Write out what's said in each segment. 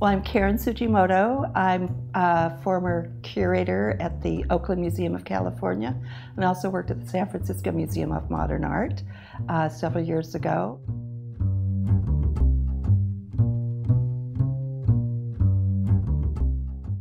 Well, I'm Karen Tsujimoto. I'm a former curator at the Oakland Museum of California and also worked at the San Francisco Museum of Modern Art uh, several years ago.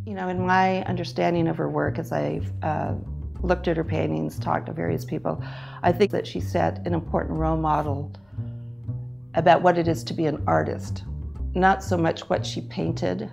You know, in my understanding of her work as I've uh, looked at her paintings, talked to various people, I think that she set an important role model about what it is to be an artist not so much what she painted,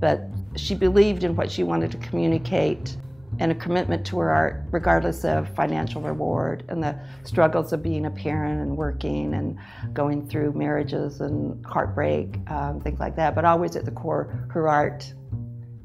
but she believed in what she wanted to communicate and a commitment to her art, regardless of financial reward and the struggles of being a parent and working and going through marriages and heartbreak, um, things like that. But always at the core, her art.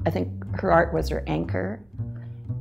I think her art was her anchor.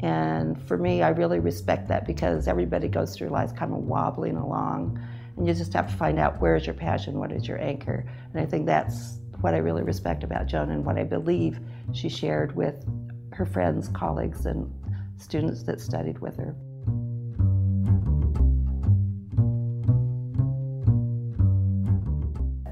And for me, I really respect that because everybody goes through life kind of wobbling along and you just have to find out where is your passion, what is your anchor. And I think that's what I really respect about Joan and what I believe she shared with her friends, colleagues, and students that studied with her.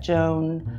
Joan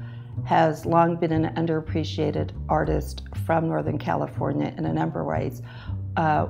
has long been an underappreciated artist from Northern California in a number of ways. Uh,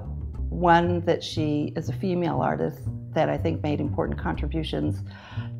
one, that she is a female artist that I think made important contributions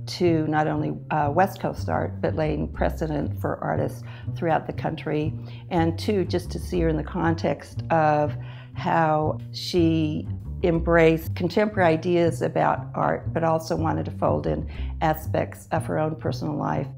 to not only uh, West Coast art, but laying precedent for artists throughout the country. And two, just to see her in the context of how she embraced contemporary ideas about art, but also wanted to fold in aspects of her own personal life.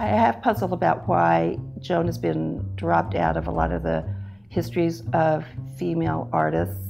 I have puzzled about why Joan has been dropped out of a lot of the histories of female artists.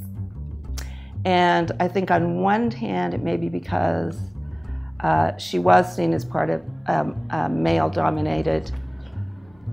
And I think on one hand, it may be because uh, she was seen as part of um, a male dominated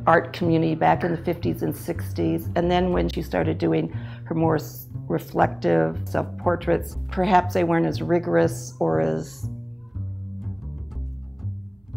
art community back in the 50s and 60s. And then when she started doing her more reflective self portraits, perhaps they weren't as rigorous or as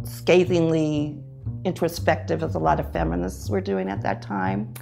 scathingly introspective as a lot of feminists were doing at that time.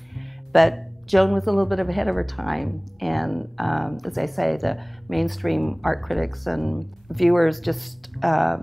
But Joan was a little bit ahead of her time, and um, as I say, the mainstream art critics and viewers just uh,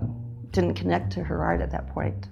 didn't connect to her art at that point.